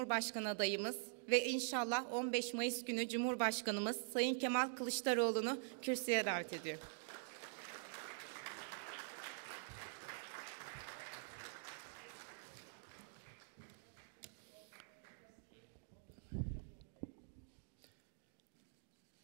Cumhurbaşkanı adayımız ve inşallah 15 Mayıs günü Cumhurbaşkanımız Sayın Kemal Kılıçdaroğlu'nu kürsüye davet ediyorum.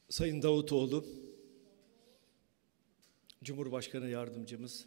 Sayın Davutoğlu, Cumhurbaşkanı Yardımcımız,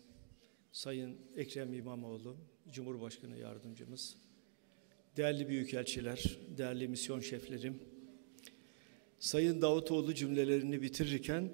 Sayın Ekrem İmamoğlu, Cumhurbaşkanı Yardımcımız, değerli büyükelçiler, değerli misyon şeflerim, Sayın Davutoğlu cümlelerini bitirirken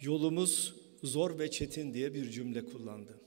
yolumuz zor ve çetin diye bir cümle kullandı.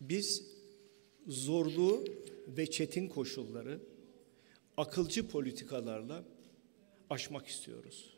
Biz zorluğu ve çetin koşulları akılcı politikalarla aşmak istiyoruz.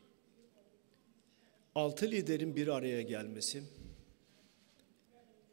Altı liderin bir araya gelmesi,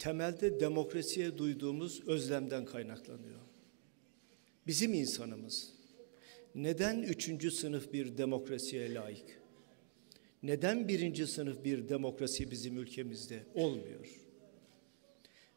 temelde demokrasiye duyduğumuz özlemden kaynaklanıyor. Bizim insanımız neden üçüncü sınıf bir demokrasiye layık? Neden birinci sınıf bir demokrasi bizim ülkemizde olmuyor?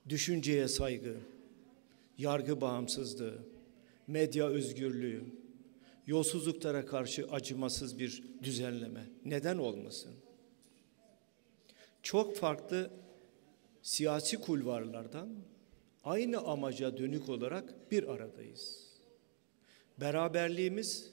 Düşünceye saygı, yargı bağımsızlığı, medya özgürlüğü, yolsuzluklara karşı acımasız bir düzenleme neden olmasın? Çok farklı siyasi kulvarlardan aynı amaca dönük olarak bir aradayız. Beraberliğimiz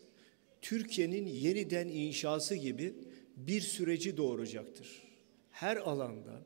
Türkiye'nin yeniden inşası gibi bir süreci doğuracaktır. Her alanda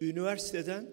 üniversiteden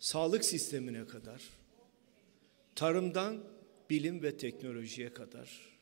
sağlık sistemine kadar, tarımdan bilim ve teknolojiye kadar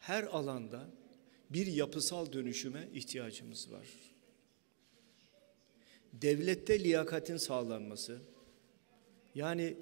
her alanda bir yapısal dönüşüme ihtiyacımız var. Devlette liyakatin sağlanması, yani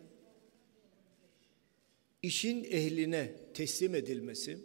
işin ehline teslim edilmesi,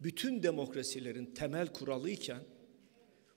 bütün demokrasilerin temel kuralı iken,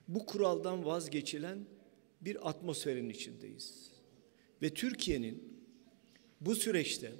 bu kuraldan vazgeçilen bir atmosferin içindeyiz. Ve Türkiye'nin bu süreçte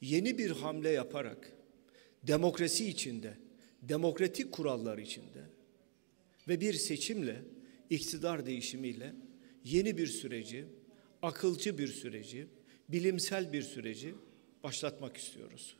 yeni bir hamle yaparak demokrasi içinde, demokratik kurallar içinde ve bir seçimle, iktidar değişimiyle yeni bir süreci, akılcı bir süreci, bilimsel bir süreci başlatmak istiyoruz.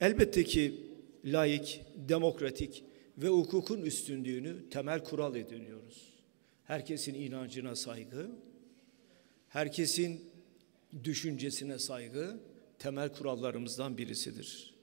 Elbette ki laik, demokratik ve hukukun üstünlüğünü temel kural ediniyoruz. Herkesin inancına saygı, herkesin düşüncesine saygı temel kurallarımızdan birisidir.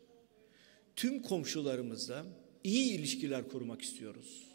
Tüm komşularımızla iyi ilişkiler kurmak istiyoruz.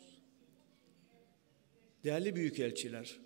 Değerli büyükelçiler,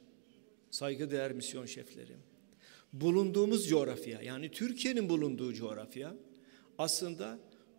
saygıdeğer misyon şefleri, bulunduğumuz coğrafya yani Türkiye'nin bulunduğu coğrafya aslında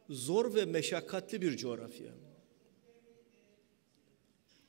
zor ve meşakkatli bir coğrafya.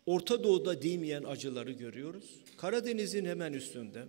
Orta Doğu'da değmeyen acıları görüyoruz. Karadeniz'in hemen üstünde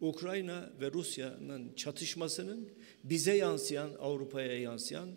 Ukrayna ve Rusya'nın çatışmasının bize yansıyan, Avrupa'ya yansıyan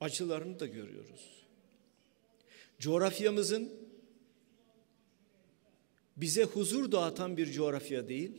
acılarını da görüyoruz. Coğrafyamızın bize huzur dağıtan bir coğrafya değil,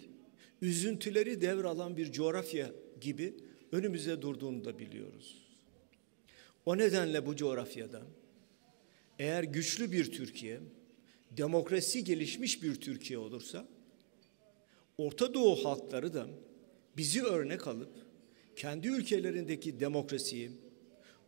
üzüntüleri devralan bir coğrafya gibi önümüze durduğunu da biliyoruz. O nedenle bu coğrafyada eğer güçlü bir Türkiye, demokrasi gelişmiş bir Türkiye olursa Orta Doğu halkları da bizi örnek alıp kendi ülkelerindeki demokrasiyi,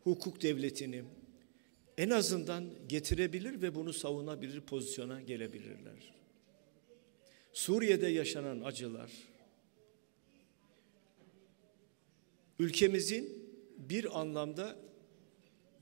hukuk devletini en azından getirebilir ve bunu savunabilir pozisyona gelebilirler. Suriye'de yaşanan acılar ülkemizin bir anlamda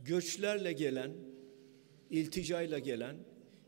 göçlerle gelen, ilticayla gelen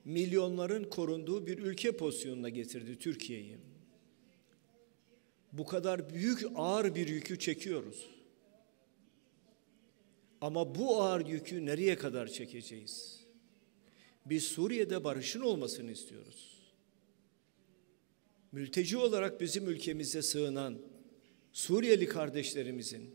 milyonların korunduğu bir ülke pozisyonuna getirdi Türkiye'yi. Bu kadar büyük ağır bir yükü çekiyoruz. Ama bu ağır yükü nereye kadar çekeceğiz? Biz Suriye'de barışın olmasını istiyoruz. Mülteci olarak bizim ülkemize sığınan Suriyeli kardeşlerimizin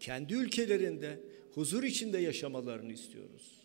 kendi ülkelerinde huzur içinde yaşamalarını istiyoruz.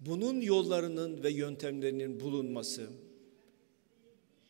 Bunun yollarının ve yöntemlerinin bulunması,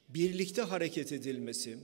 birlikte hareket edilmesi,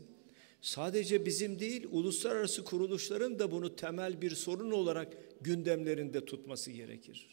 sadece bizim değil uluslararası kuruluşların da bunu temel bir sorun olarak gündemlerinde tutması gerekir.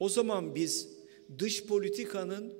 O zaman biz dış politikanın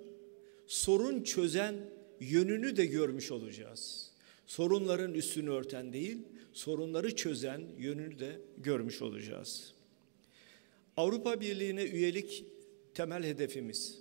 sorun çözen yönünü de görmüş olacağız. Sorunların üstünü örten değil, sorunları çözen yönünü de görmüş olacağız. Avrupa Birliği'ne üyelik temel hedefimiz.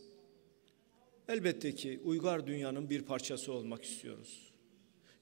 Elbette ki uygar dünyanın bir parçası olmak istiyoruz.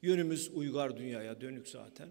Yönümüz uygar dünyaya dönük zaten.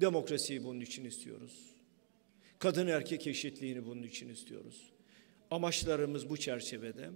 Demokrasiyi bunun için istiyoruz. Kadın erkek eşitliğini bunun için istiyoruz. Amaçlarımız bu çerçevede.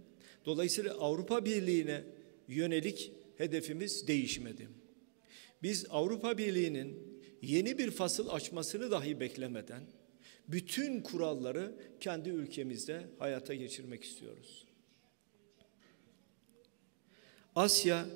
Dolayısıyla Avrupa Birliği'ne yönelik hedefimiz değişmedi. Biz Avrupa Birliği'nin yeni bir fasıl açmasını dahi beklemeden bütün kuralları kendi ülkemizde hayata geçirmek istiyoruz. Asya,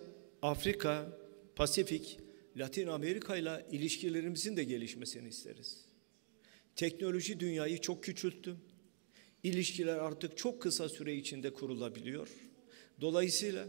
Afrika, Pasifik, Latin Amerika ile ilişkilerimizin de gelişmesini isteriz. Teknoloji dünyayı çok küçülttü. İlişkiler artık çok kısa süre içinde kurulabiliyor. Dolayısıyla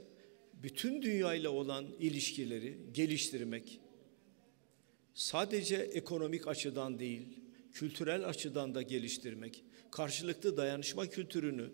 bütün dünya ile olan ilişkileri geliştirmek sadece ekonomik açıdan değil, kültürel açıdan da geliştirmek, karşılıklı dayanışma kültürünü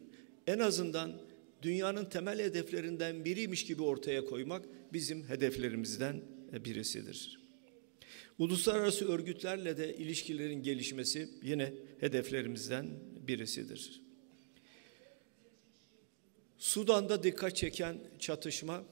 en azından dünyanın temel hedeflerinden biriymiş gibi ortaya koymak bizim hedeflerimizden birisidir. Uluslararası örgütlerle de ilişkilerin gelişmesi yine hedeflerimizden birisidir. Sudan'da dikkat çeken çatışma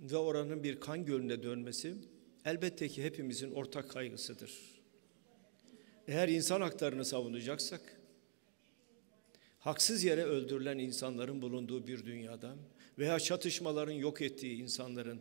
ve oranın bir kan gölüne dönmesi elbette ki hepimizin ortak kaygısıdır. Eğer insan haklarını savunacaksak, haksız yere öldürülen insanların bulunduğu bir dünyada veya çatışmaların yok ettiği insanların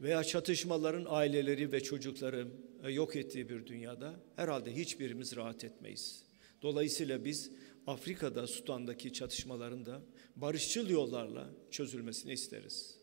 veya çatışmaların aileleri ve çocukları e, yok ettiği bir dünyada herhalde hiçbirimiz rahat etmeyiz. Dolayısıyla biz Afrika'da, Sudan'daki çatışmaların da barışçıl yollarla çözülmesini isteriz.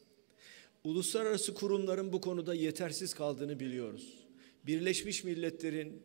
Uluslararası kurumların bu konuda yetersiz kaldığını biliyoruz. Birleşmiş Milletler'in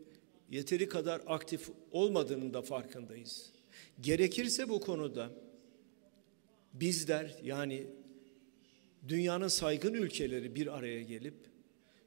yeteri kadar aktif olmadığının da farkındayız. Gerekirse bu konuda bizler yani dünyanın saygın ülkeleri bir araya gelip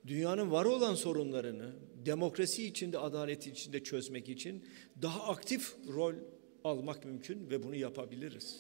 dünyanın var olan sorunlarını demokrasi içinde, adalet içinde çözmek için daha aktif rol almak mümkün ve bunu yapabiliriz.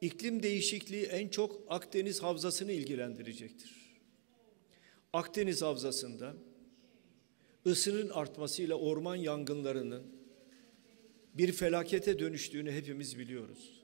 İklim değişikliği en çok Akdeniz Havzası'nı ilgilendirecektir. Akdeniz Havzası'nda ısının artmasıyla orman yangınlarının bir felakete dönüştüğünü hepimiz biliyoruz.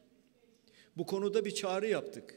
Bu konuda bir çağrı yaptık.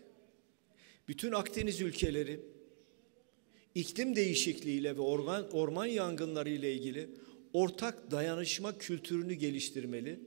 Bütün Akdeniz ülkeleri iklim değişikliğiyle ve orman, orman yangınları ile ilgili ortak dayanışma kültürünü geliştirmeli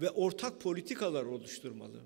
ve ortak politikalar oluşturmalı.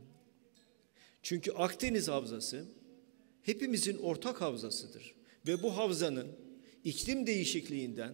Çünkü Akdeniz Havzası hepimizin ortak havzasıdır ve bu havzanın iklim değişikliğinden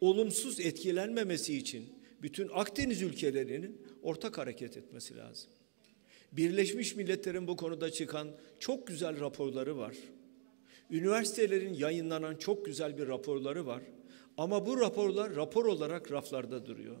olumsuz etkilenmemesi için bütün Akdeniz ülkelerinin ortak hareket etmesi lazım. Birleşmiş Milletler'in bu konuda çıkan çok güzel raporları var. Üniversitelerin yayınlanan çok güzel bir raporları var. Ama bu raporlar rapor olarak raflarda duruyor.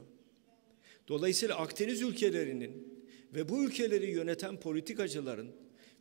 Dolayısıyla Akdeniz ülkelerinin ve bu ülkeleri yöneten politikacıların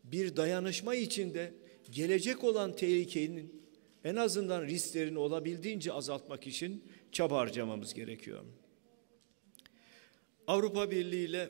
bir dayanışma içinde gelecek olan tehlikenin en azından risklerini olabildiğince azaltmak için çaba harcamamız gerekiyor. Avrupa Birliği ile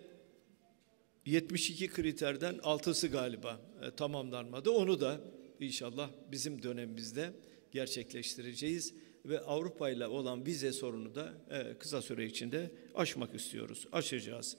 72 kriterden 6'sı galiba e, tamamlanmadı. Onu da inşallah bizim dönemimizde gerçekleştireceğiz ve Avrupa ile olan vize sorunu da e, kısa süre içinde aşmak istiyoruz, aşacağız.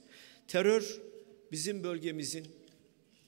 Terör bizim bölgemizin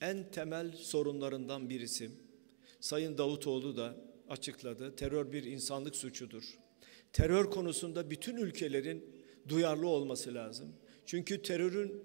en temel sorunlarından birisi. Sayın Davutoğlu da açıkladı. Terör bir insanlık suçudur. Terör konusunda bütün ülkelerin duyarlı olması lazım. Çünkü terörün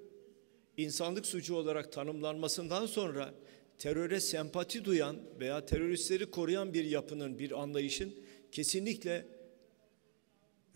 insanlık suçu olarak tanımlanmasından sonra teröre sempati duyan veya teröristleri koruyan bir yapının, bir anlayışın kesinlikle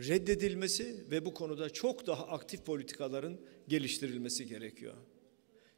reddedilmesi ve bu konuda çok daha aktif politikaların geliştirilmesi gerekiyor.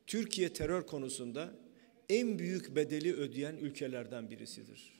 Türkiye terör konusunda en büyük bedeli ödeyen ülkelerden birisidir.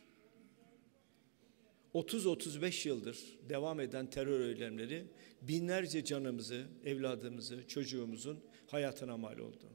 30-35 yıldır devam eden terör eylemleri binlerce canımızı, evladımızı, çocuğumuzun hayatına mal oldu.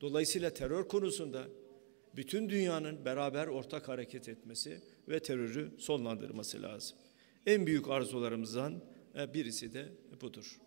Dolayısıyla terör konusunda bütün dünyanın beraber ortak hareket etmesi ve terörü sonlandırması lazım. En büyük arzularımızdan e, birisi de budur.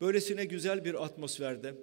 Böylesine güzel bir atmosferde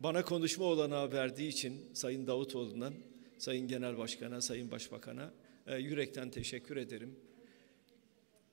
bana konuşma olanağı verdiği için Sayın Davutoğlu'ndan, Sayın Genel Başkan'a, Sayın Başbakan'a e, yürekten teşekkür ederim.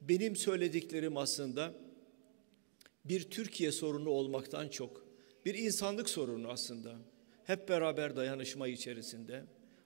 Benim söylediklerim aslında bir Türkiye sorunu olmaktan çok bir insanlık sorunu aslında. Hep beraber dayanışma içerisinde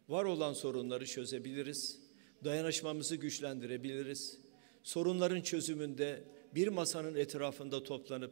var olan sorunları çözebiliriz. Dayanışmamızı güçlendirebiliriz. Sorunların çözümünde bir masanın etrafında toplanıp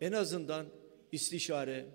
en azından istişare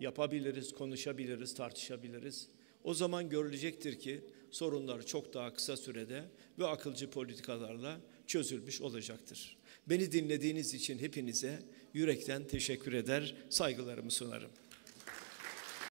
yapabiliriz, konuşabiliriz, tartışabiliriz. O zaman görülecektir ki sorunlar çok daha kısa sürede ve akılcı politikalarla çözülmüş olacaktır. Beni dinlediğiniz için hepinize yürekten teşekkür eder, saygılarımı sunarım.